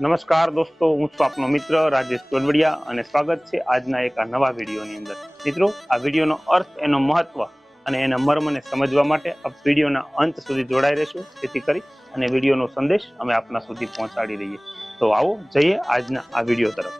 નમસ્કાર દોસ્તો, હું છું મિત્ર રાજેશ તોડવડિયા અને સ્વાગત છે આજના એક આ નવા વિડીયોની અંદર. મિત્રો, આ વિડીયોનો અર્થ એનો મહત્વ અને એના મર્મને સમજવા માટે આ વિડીયોના અંત સુધી જોડાઈ રહેશું. જેથી કરી અને વિડીયોનો સંદેશ અમે આપના સુધી પહોંચાડી રહીએ તો આવો, જઈએ આજના આ વીડિયો તરફ.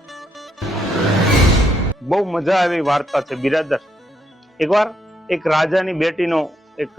બહુ મજા આવી વાર્તા છે, બિરાદર. એકવાર એક રાજાની બેટીનો એક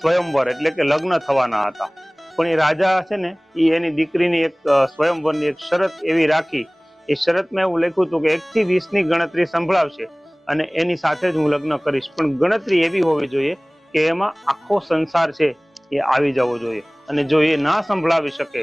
સ્વયંવર એટલે કે લગ્ન થવાના હતા. પણ એ રાજા છે ને એ એની દીકરીની એક સ્વયંવરની એક શરત એવી રાખી. એ શરતમાં એવું લખ્યું હતું કે એક થી વીસની ગણતરી સંભળાવશે અને એની સાથે જ હું લગ્ન કરીશ. પણ ગણતરી એવી હોવી જોઈએ કે એમાં આખો સંસાર છે એ આવી જવો જોઈએ અને જો એ ના સંભળાવી શકે,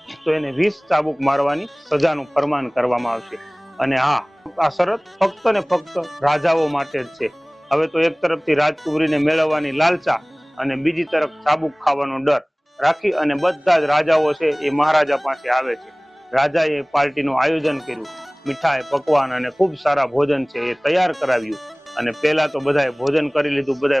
તો એને વીસ ચાબુક મારવાની સજાનું ફરમાન કરવામાં આવશે. અને હા, આ શરત ફક્ત ને ફક્ત રાજાઓ માટે જ છે. હવે તો એક તરફથી રાજકુમારીને મેળવવાની લાલચા અને બીજી તરફ ચાબુક ખાવાનો ડર. રાખી અને બધા જ રાજાઓ છે એ મહારાજા પાસે આવે છે. રાજાએ પાર્ટીનું આયોજન કર્યું. મીઠાઈ, પકવાન અને ખૂબ સારા ભોજન છે એ તૈયાર કરાવ્યું. અને પહેલા તો બધાએ ભોજન કરી લીધું. બધાએ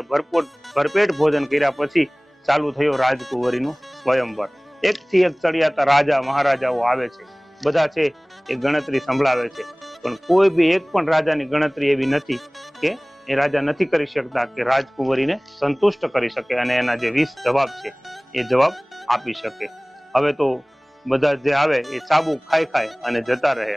ભરપોટ ભરપેટ ભોજન કર્યા પછી ચાલુ થયો રાજકુંવરીનું સ્વયંવર. એકથી એક ચડિયાતા રાજા, મહારાજાઓ આવે છે. બધા છે એ ગણતરી સંભળાવે છે. પણ કોઈ બી એક પણ રાજાની ગણતરી એવી નથી કે એ રાજા નથી કરી શકતા કે રાજકુંવરીને સંતુષ્ટ કરી શકે અને એના જે વીસ જવાબ છે એ જવાબ આપી શકે. હવે તો બધા જે આવે એ સાબુ ખાઈ ખાય અને જતા રહે.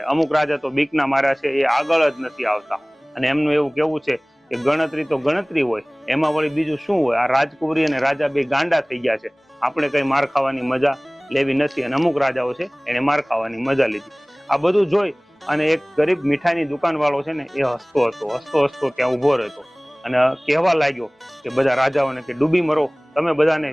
અમુક રાજા તો બીકના માર્યા છે, એ આગળ જ નથી આવતા. અને એમનું એવું કેવું છે કે ગણતરી તો ગણતરી હોય, એમાં વળી બીજું શું હોય? આ રાજકુંવરી અને રાજા બે ગાંડા થઈ ગયા છે. આપણે કઈ માર ખાવાની મજા લેવી નથી અને અમુક રાજાઓ છે એને માર ખાવાની મજા લીધી. આ બધું જોઈ અને એક ગરીબ મીઠાઈની દુકાન વાળો છે ને એ હસતો હતો, હસતો હસતો ત્યાં ઊભો રહેતો. અને કહેવા લાગ્યો કે બધા રાજાઓને કે ડૂબી મરો. તમે બધાને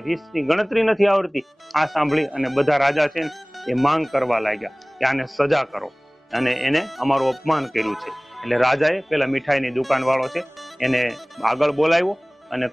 વીસની ગણતરી નથી આવડતી. આ સાંભળી અને બધા રાજા છે એ માંગ કરવા લાગ્યા કે આને સજા કરો. અને એને અમારું અપમાન કર્યું છે. એટલે રાજાએ પેલા મીઠાઈની દુકાન વાળો છે એને આગળ બોલાવ્યો અને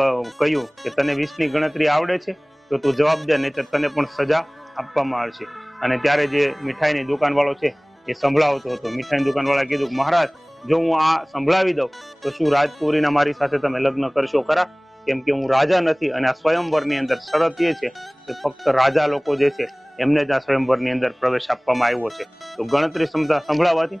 કહ્યું કે તને વીસની ગણતરી આવડે છે તો તું જવાબ દે નહીં તને પણ સજા આપવામાં આવશે. અને ત્યારે જે મીઠાઈની દુકાન વાળો છે એ સંભળાવતો હતો. મીઠાઈની દુકાન વાળા કીધું મહારાજ જો હું આ સંભળાવી દઉં, તો શું રાજકુંવરીના મારી સાથે તમે લગ્ન કરશો ખરા? કેમ કે હું રાજા નથી અને આ સ્વયંવરની અંદર શરત એ છે કે ફક્ત રાજા લોકો જે છે, એમને જ આ સ્વયંવરની અંદર પ્રવેશ આપવામાં આવ્યો છે. તો ગણતરી ક્ષમતા સંભળાવવાથી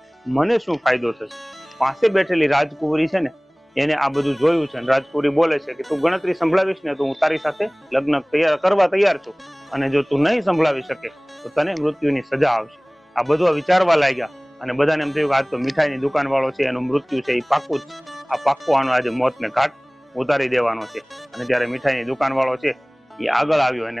મને શું ફાયદો થશે? પાસે બેઠેલી રાજકુવરી છે ને, એને આ બધું જોયું છે અને રાજકુંવરી બોલે છે કે તું ગણતરી સંભળાવીશ ને તો હું તારી સાથે લગ્ન તૈયાર કરવા તૈયાર છું. અને જો તું નહીં સંભળાવી શકે, તો તને મૃત્યુની સજા આવશે. આ બધું વિચારવા લાગ્યા. અને બધાને એમ થયું કે આ તો મીઠાઈની દુકાન વાળો છે, એનું મૃત્યુ છે, એ પાકું જ આ પાક્કો આનો આજે મોતને ઘાટ ઉતારી દેવાનો છે. અને ત્યારે મીઠાઈની દુકાન વાળો છે, એ આગળ આવ્યો અને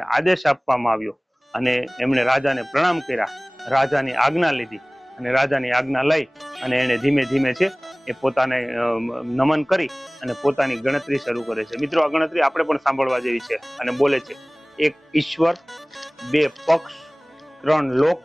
આદેશ આપવામાં આવ્યો. અને એમણે રાજાને પ્રણામ કર્યા. રાજાની આજ્ઞા લીધી. અને રાજાની આજ્ઞા લઈ અને એને ધીમે ધીમે છે, એ પોતાને નમન કરી અને પોતાની ગણતરી શરૂ કરે છે. મિત્રો, આ ગણતરી આપણે પણ સાંભળવા જેવી છે અને બોલે છે, એક ઈશ્વર, બે પક્ષ, ત્રણ લોક,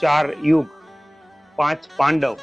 ચાર યુગ. પાંચ પાંડવ,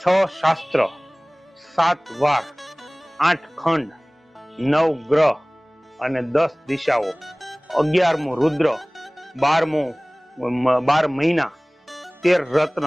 છ શાસ્ત્ર, સાત વાર, આઠ ખંડ, નવ ગ્રહ અને દસ દિશાઓ. અગિયારમું રુદ્ર, બારમું બાર મહિના, તેર રત્ન,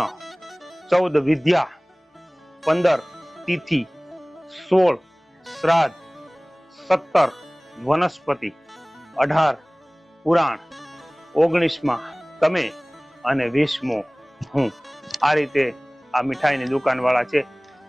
ચૌદ વિદ્યા, પંદર તિથિ, સોળ શ્રાદ્ધ, સત્તર વનસ્પતિ, અઢાર પુરાણ. ઓગણીસમાં તમે અને વીસમો હું. આ રીતે આ મીઠાઈની દુકાનવાળા છે.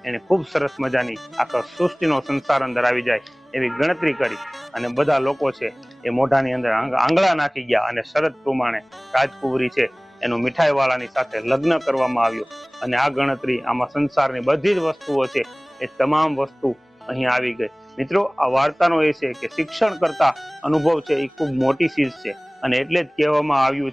એને ખૂબ સરસ મજાની આખા સૃષ્ટિનો સંસાર અંદર આવી જાય એવી ગણતરી કરી અને બધા લોકો છે એ મોઢાની અંદર આંગળા નાખી ગયા અને શરત પ્રમાણે રાજકુંવરી છે એનું મીઠાઈવાળાની સાથે લગ્ન કરવામાં આવ્યું. અને આ ગણતરી આમાં સંસારની બધી જ વસ્તુઓ છે એ તમામ વસ્તુ અહીં આવી ગઈ. મિત્રો, આ વાર્તાનો એ છે કે શિક્ષણ કરતા અનુભવ છે એ ખૂબ મોટી ચીજ છે અને એટલે જ કહેવામાં આવ્યું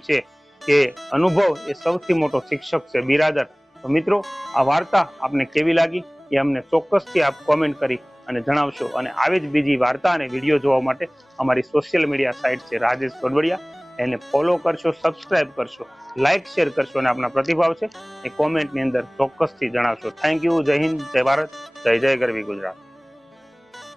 છે કે અનુભવ એ સૌથી મોટો શિક્ષક છે, બિરાદર. તો મિત્રો, આ વાર્તા આપને કેવી લાગી એ અમને ચોક્કસથી આપ કોમેન્ટ કરી અને જણાવશો. અને આવી જ બીજી વાર્તા અને વીડિયો જોવા માટે અમારી સોશિયલ મીડિયા સાઇટ છે રાજેશ ગોડવડિયા એને ફોલો કરશો સબસ્ક્રાઇબ કરશો લાઇક શેર કરશો અને આપના પ્રતિભાવ છે એ કોમેન્ટની અંદર ચોક્કસથી જણાવશો. થેન્ક યુ જય હિન્દ, જય ભારત, જય જય ગરવી ગુજરાત.